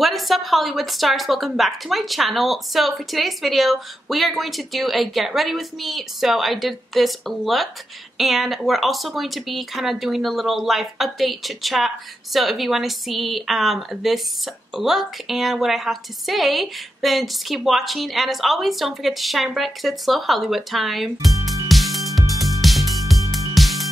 What is up Hollywood stars? Welcome back to my channel. So for today's video, we are going to do a get ready with me. So I did this look and we're also going to be kind of doing a little life update chit chat. So if you want to see um, this look and what I have to say, then just keep watching. And as always, don't forget to shine bright because it's Lo Hollywood time.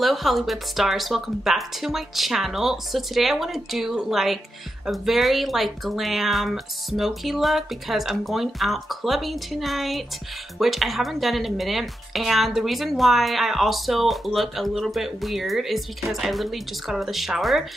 Hello hollywood stars. Welcome back to my channel. So today i want to do like a very like glam smoky look because i'm going out clubbing tonight which i haven't done in a minute. And the reason why i also look a little bit weird is because i literally just got out of the shower.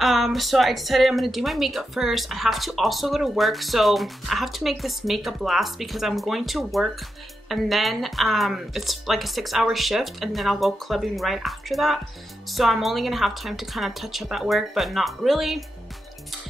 Um so i decided i'm gonna do my makeup first. I have to also go to work so i have to make this makeup last because i'm going to work and then um, it's like a six hour shift and then I'll go clubbing right after that. So I'm only gonna have time to kind of touch up at work, but not really.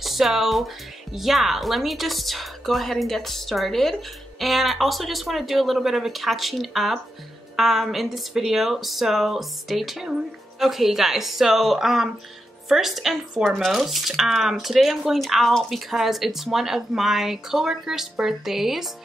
So yeah, let me just go ahead and get started. And I also just wanna do a little bit of a catching up um, in this video, so stay tuned. Okay guys, so um, first and foremost, um, today I'm going out because it's one of my coworkers' birthdays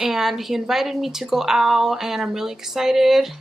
and he invited me to go out and I'm really excited.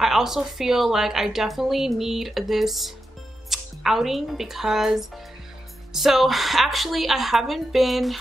I also feel like I definitely need this outing because so actually I haven't been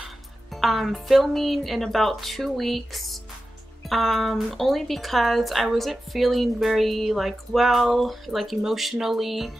um, filming in about two weeks um, only because I wasn't feeling very like well like emotionally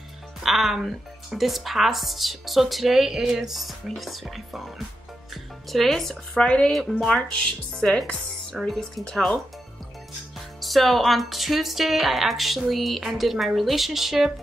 um, this past so today is let me just see my phone Today is Friday, March 6th, or you guys can tell. So on Tuesday, I actually ended my relationship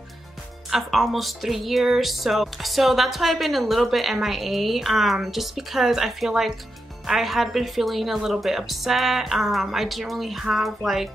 of almost three years. So, so that's why I've been a little bit MIA, um, just because I feel like I had been feeling a little bit upset. Um, I didn't really have like,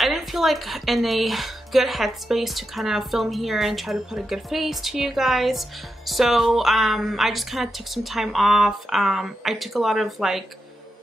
I didn't feel like in a good headspace to kind of film here and try to put a good face to you guys. So um, I just kind of took some time off. Um, I took a lot of like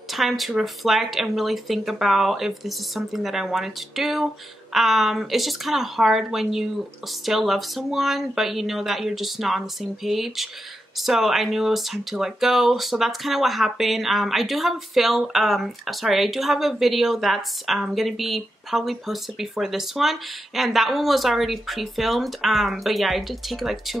time to reflect and really think about if this is something that I wanted to do. Um, it's just kind of hard when you still love someone but you know that you're just not on the same page so I knew it was time to let go. So that's kind of what happened. Um, I do have a film, um, sorry, I do have a video that's um, going to be probably posted before this one. And that one was already pre-filmed. Um, but yeah, I did take like two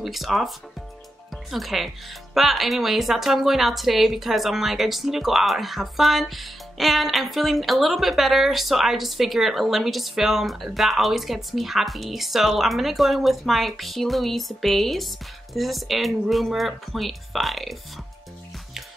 weeks off. Okay, but anyways, that's why I'm going out today because I'm like, I just need to go out and have fun and I'm feeling a little bit better so I just figured let me just film. That always gets me happy. So I'm gonna go in with my P. Louise base. This is in Rumor 0.5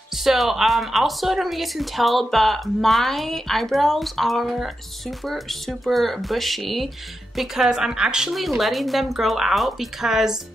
so um, also I don't know if you guys can tell but my eyebrows are super super bushy because I'm actually letting them grow out because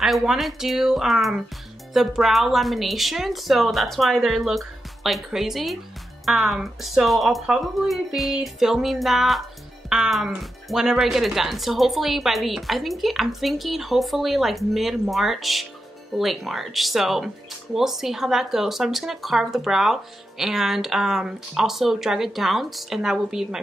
I want to do um, the brow lamination. So that's why they look like crazy um, so I'll probably be filming that um, whenever I get it done. So hopefully by the, I think, I'm thinking hopefully like mid-March, late March. So we'll see how that goes. So I'm just going to carve the brow and um, also drag it down and that will be my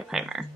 primer.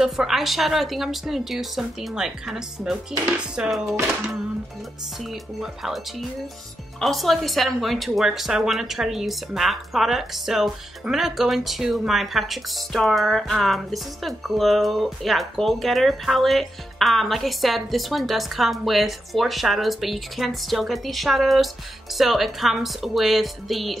For eyeshadow, I think I'm just gonna do something like kind of smoky. So um, let's see what palette to use. Also, like I said, I'm going to work, so I want to try to use MAC products. So I'm going to go into my Patrick Starrr. Um, this is the Glow, yeah, Goal Getter palette. Um, like I said, this one does come with four shadows, but you can still get these shadows. So it comes with the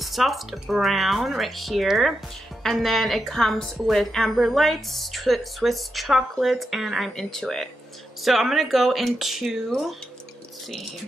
soft brown right here. And then it comes with Amber Lights, Swiss Chocolate, and I'm into it. So I'm going to go into, let's see,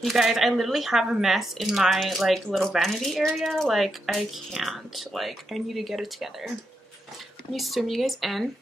You guys, I literally have a mess in my like little vanity area. Like I can't. Like I need to get it together. Let me zoom you guys in.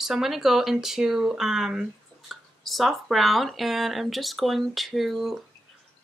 So I'm going to go into um, soft brown and I'm just going to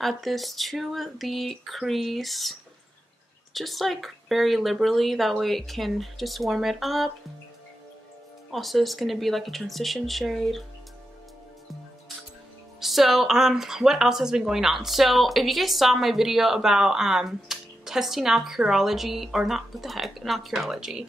add this to the crease just like very liberally that way it can just warm it up also it's going to be like a transition shade so um what else has been going on so if you guys saw my video about um testing out Curology, or not, what the heck, not Curology.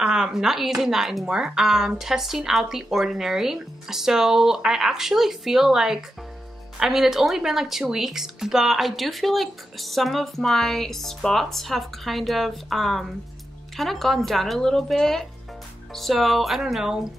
Um, not using that anymore. Um, testing out The Ordinary. So I actually feel like, I mean, it's only been like two weeks, but I do feel like some of my spots have kind of, um, kind of gone down a little bit. So I don't know.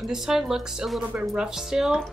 This side looks a little bit rough still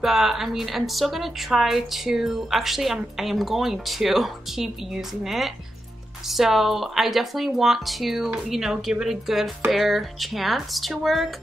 but I mean I'm still gonna try to actually I'm I am going to keep using it so I definitely want to you know give it a good fair chance to work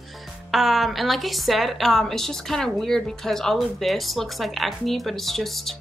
um, and like I said um, it's just kind of weird because all of this looks like acne but it's just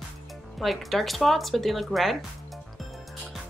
like dark spots but they look red.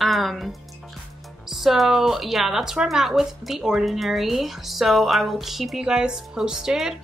Um, so yeah that's where I'm at with The Ordinary. So I will keep you guys posted.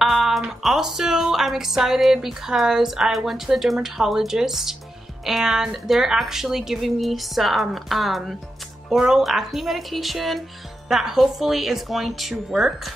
Um, also, I'm excited because I went to the dermatologist and they're actually giving me some um, oral acne medication that hopefully is going to work.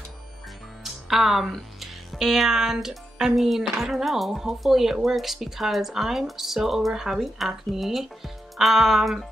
Um, and I mean, I don't know, hopefully it works because I'm so over having acne. Um,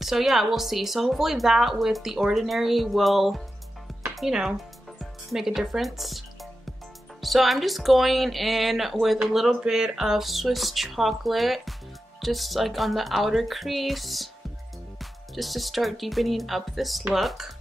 so yeah, we'll see. So hopefully that with The Ordinary will, you know, make a difference. So I'm just going in with a little bit of Swiss chocolate, just like on the outer crease, just to start deepening up this look.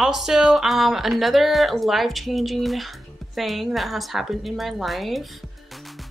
Also, um, another life-changing thing that has happened in my life.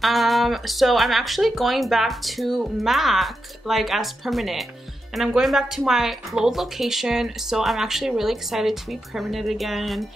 Um, so I'm actually going back to MAC, like as permanent and I'm going back to my old location so I'm actually really excited to be permanent again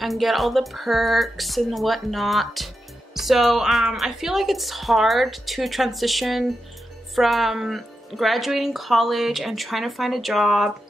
and get all the perks and whatnot so um, I feel like it's hard to transition from graduating college and trying to find a job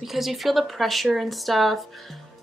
because you feel the pressure and stuff.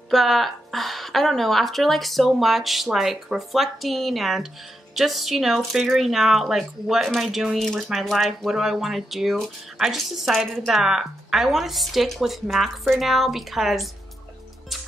But I don't know after like so much like reflecting and just you know figuring out like what am I doing with my life? What do I want to do? I just decided that I want to stick with MAC for now because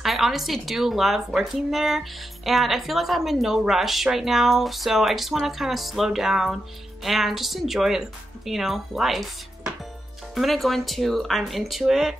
I honestly do love working there and I feel like I'm in no rush right now. So I just want to kind of slow down and just enjoy you know life. I'm gonna go into I'm into it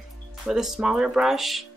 with a smaller brush.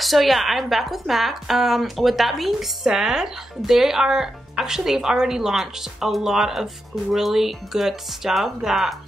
So yeah i'm back with mac. Um, with that being said they are actually they've already launched a lot of really good stuff that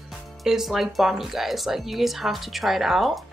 is like bomb you guys. Like you guys have to try it out.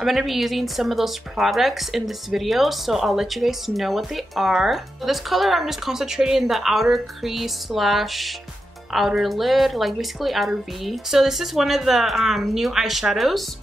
I'm going to be using some of those products in this video so i'll let you guys know what they are. This color i'm just concentrating the outer crease slash outer lid like basically outer v. So this is one of the um, new eyeshadows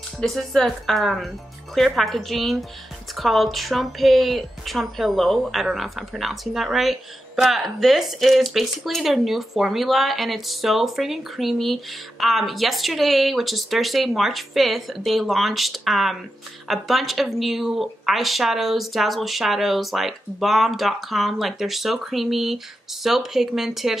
this is the um, clear packaging. It's called Trompe Trompello. I don't know if I'm pronouncing that right. But this is basically their new formula and it's so freaking creamy. Um, yesterday, which is Thursday, March 5th, they launched um, a bunch of new eyeshadows, dazzle shadows, like bomb.com. Like they're so creamy, so pigmented.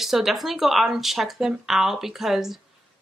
So definitely go out and check them out because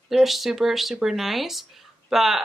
they're super, super nice. But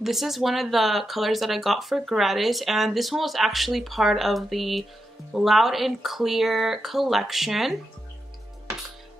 this is one of the colors that I got for gratis and this one was actually part of the Loud and Clear collection.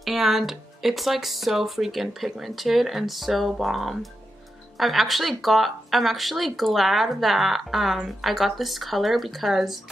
And it's like so freaking pigmented and so bomb. I'm actually got I'm actually glad that um, I got this color because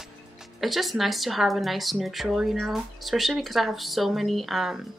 it's just nice to have a nice neutral, you know, especially because I have so many um,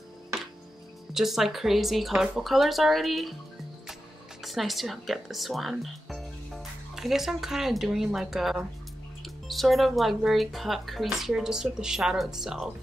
just like crazy colorful colors already it's nice to get this one. I guess I'm kind of doing like a sort of like very cut crease here just with the shadow itself.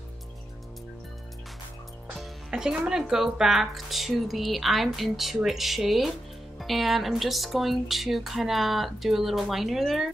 I think I'm going to go back to the I'm Into It shade and I'm just going to kind of do a little liner there.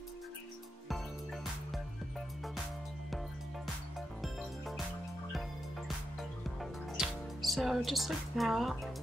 So just like that.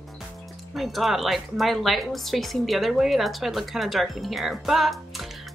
My god, like my light was facing the other way. That's why it looked kind of dark in here. But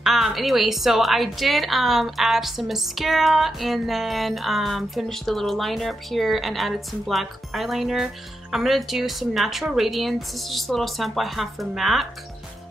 um, anyway, so I did um, add some mascara and then um, finished the little liner up here and added some black eyeliner. I'm going to do some Natural Radiance. This is just a little sample I have from MAC.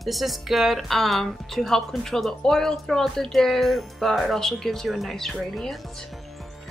This is good um, to help control the oil throughout the day, but it also gives you a nice radiance.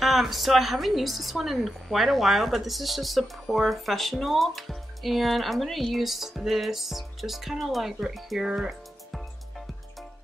Um, so I haven't used this one in quite a while, but this is just a POREfessional. And I'm to use this just kind of like right here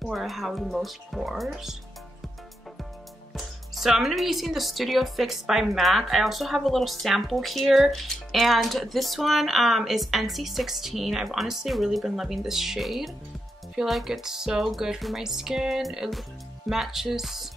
where I have the most pores. So I'm to be using the Studio Fix by MAC. I also have a little sample here. And this one um, is NC16. I've honestly really been loving this shade. I feel like it's so good for my skin. It matches,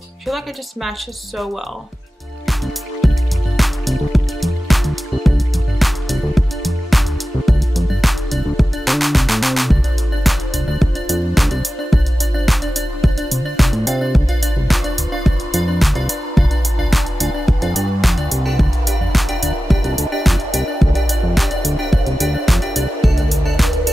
I feel like it just matches so well.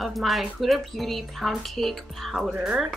Of my Huda Beauty Pound Cake Powder.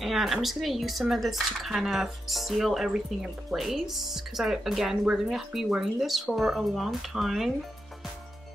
And I'm just going to use some of this to kind of seal everything in place. Because, I again, we're going to be wearing this for a long time.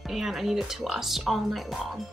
And I need it to last all night long.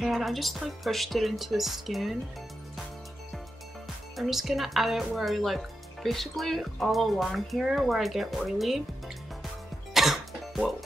And I just like pushed it into the skin. I'm just going to add it where I like basically all along here where I get oily. Whoa.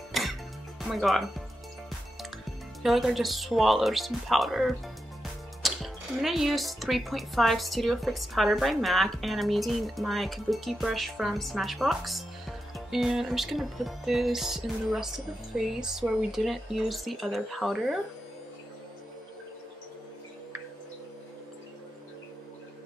Oh my god. I feel like I just swallowed some powder. I'm going to use 3.5 Studio Fix Powder by MAC and I'm using my Kabuki brush from Smashbox. And I'm just going to put this in the rest of the face where we didn't use the other powder.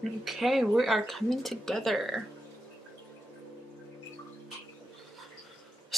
Okay, we are coming together.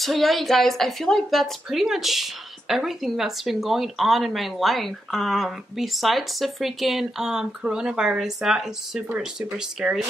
So yeah, you guys, I feel like that's pretty much everything that's been going on in my life. Um, besides the freaking um, coronavirus, that is super, super scary.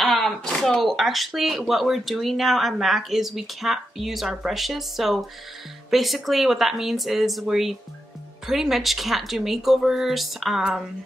Um, so actually what we're doing now at MAC is we can't use our brushes. So basically what that means is we pretty much can't do makeovers. Um,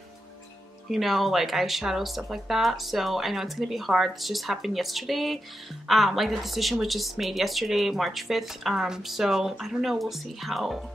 you know, like eyeshadow, stuff like that. So I know it's to be hard. This just happened yesterday. Um, like the decision was just made yesterday, March 5th. Um, so I don't know. We'll see how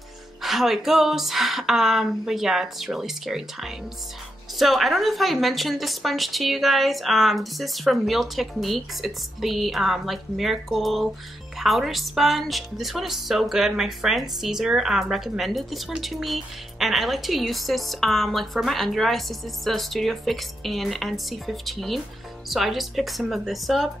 how it goes. Um, but yeah, it's really scary times. So I don't know if I mentioned this sponge to you guys. Um, this is from Real Techniques. It's the um, like Miracle powder sponge. This one is so good. My friend Caesar um, recommended this one to me and I like to use this um, like for my under eyes. This is the Studio Fix in NC15. So I just picked some of this up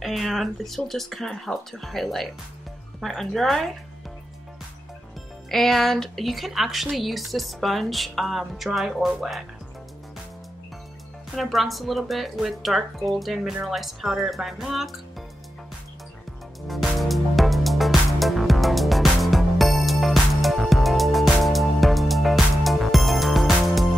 and this will just kind of help to highlight my under eye. And you can actually use this sponge um, dry or wet. I'm gonna bronze a little bit with Dark Golden Mineralized Powder by MAC.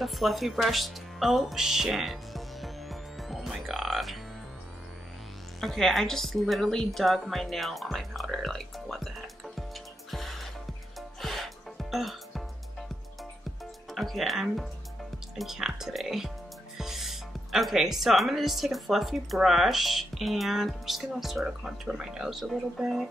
Take a fluffy brush. Oh shit. Oh my god. Okay, I just literally dug my nail on my powder. Like, what the heck? Ugh. Okay, I'm I can't today. Okay, so I'm gonna just take a fluffy brush and I'm just gonna sort of contour my nose a little bit.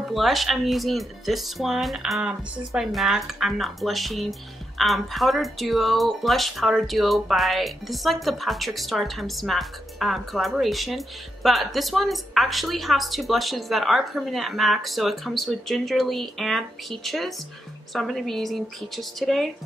Blush, I'm using this one. Um, this is by MAC. I'm not blushing. Um, powder Duo, Blush Powder Duo by, this is like the Patrick Starrr times MAC um, collaboration. But this one is actually has two blushes that are permanent MAC. So it comes with Gingerly and Peaches. So I'm going to be using Peaches today.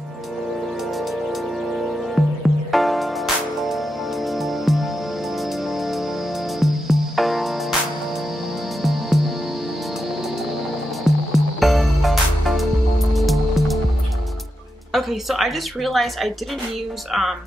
Okay, so I just realized I didn't use um,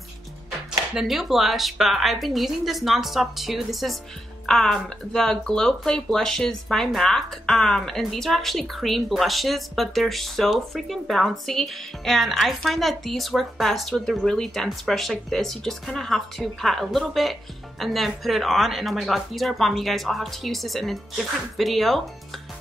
the new blush, but I've been using this nonstop too. This is um, the Glow Play blushes by MAC. Um, and these are actually cream blushes, but they're so freaking bouncy. And I find that these work best with the really dense brush like this. You just kind of have to pat a little bit and then put it on. And oh my god, these are bomb, you guys. I'll have to use this in a different video.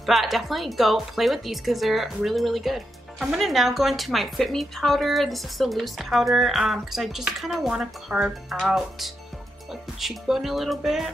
But definitely go play with these because they're really, really good. I'm gonna now go into my Fit Me powder. This is the loose powder because um, I just kind of want to carve out like the cheekbone a little bit.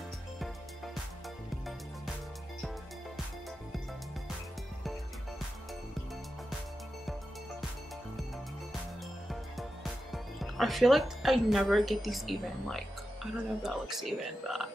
I feel like I never get these even like I don't know if that looks even but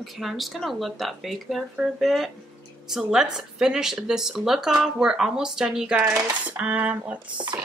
Okay, I'm just gonna let that bake there for a bit. So let's finish this look off. We're almost done, you guys. Um, let's see.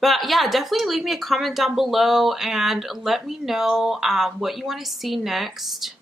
But yeah, definitely leave me a comment down below and let me know um, what you want to see next.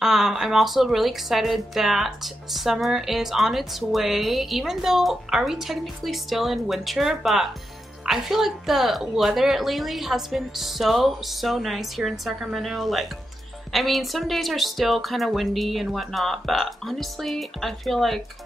Um, I'm also really excited that summer is on its way, even though are we technically still in winter, but I feel like the weather lately has been so, so nice here in Sacramento. Like I mean, some days are still kind of windy and whatnot, but honestly, I feel like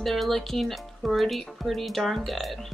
they're looking pretty, pretty darn good.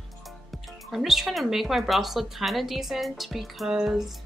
I'm just trying to make my brows look kind of decent because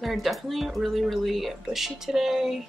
they're definitely really, really bushy today.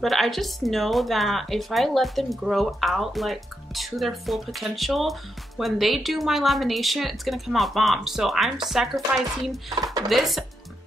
But I just know that if I let them grow out like to their full potential, when they do my lamination, it's gonna come out bomb. So I'm sacrificing this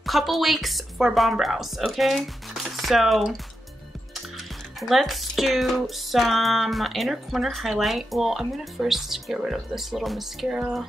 couple weeks for bomb brows, okay? So let's do some inner corner highlight. Well, I'm gonna first get rid of this little mascara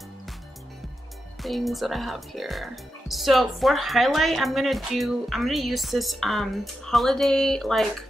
things that I have here. So for highlight, I'm gonna do, I'm gonna use this um, holiday like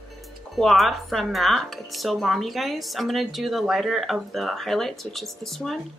quad from MAC. It's so bomb, you guys. I'm going to do the lighter of the highlights, which is this one.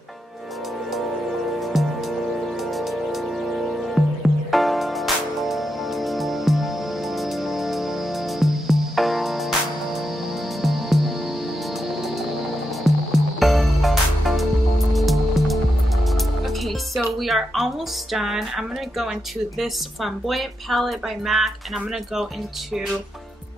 Okay, so we are almost done. I'm to go into this Flamboyant palette by MAC and I'm to go into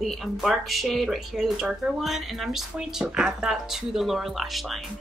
the Embark shade right here, the darker one, and I'm just going to add that to the lower lash line.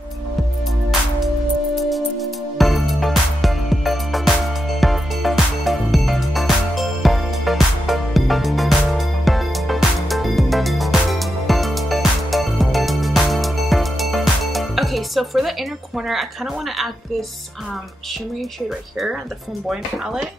Okay, so for the inner corner, I kind of want to add this um, shimmery shade right here, on the Flamboyant palette.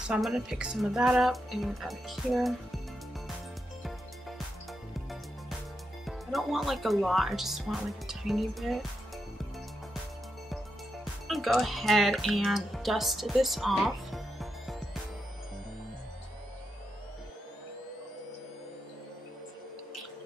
So I'm going to pick some of that up and add it here. I don't want like a lot, I just want like a tiny bit. I'm gonna go ahead and dust this off.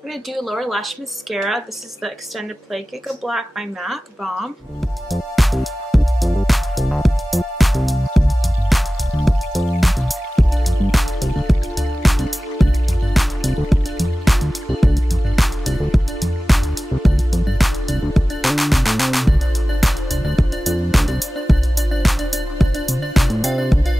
I'm gonna do lower lash mascara. This is the Extended Play Giga Black by MAC Bomb.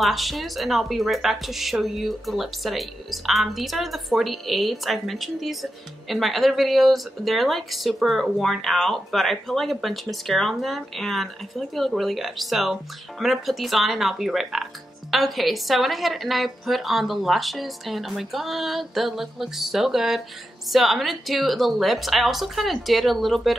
Lashes and I'll be right back to show you the lips that I use. Um, these are the 48s. I've mentioned these in my other videos. They're like super worn out, but I put like a bunch of mascara on them and I feel like they look really good. So I'm going to put these on and I'll be right back. Okay, so I went ahead and I put on the lashes and oh my god, the look looks so good. So I'm gonna do the lips. I also kind of did a little bit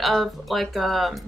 of like, um,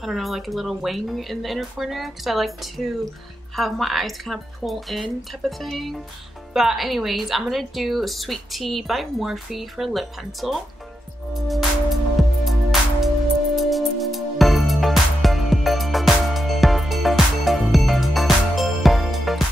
I don't know, like a little wing in the inner corner because I like to have my eyes kind of pull in type of thing. But anyways, I'm gonna do Sweet Tea by Morphe for lip pencil.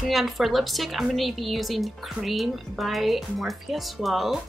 And for lipstick, I'm going to be using Cream by Morphe as well.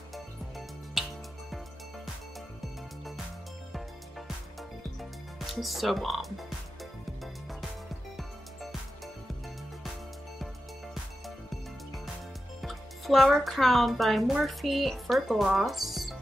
It's so bomb. Flower Crown by Morphe for gloss.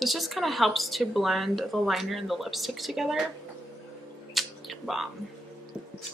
This just kind of helps to blend the liner and the lipstick together. Bomb.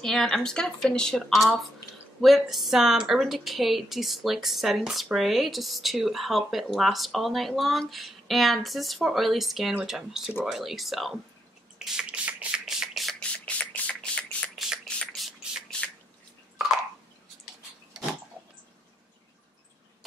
And I'm just going to finish it off with some Urban Decay De-Slick Setting Spray just to help it last all night long. And this is for oily skin, which I'm super oily, so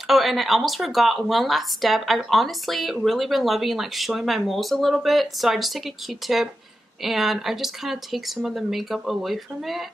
Oh, and I almost forgot one last step. I've honestly really been loving like showing my moles a little bit. So I just take a Q-tip and I just kind of take some of the makeup away from it.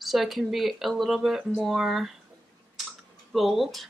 So it can be a little bit more bold.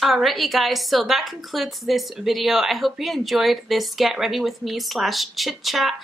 Alright you guys, so that concludes this video. I hope you enjoyed this get ready with me slash chit chat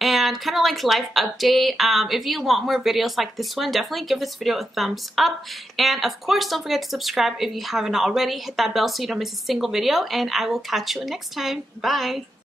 and kind of like life update. Um, if you want more videos like this one, definitely give this video a thumbs up. And of course, don't forget to subscribe if you haven't already. Hit that bell so you don't miss a single video. And I will catch you next time. Bye.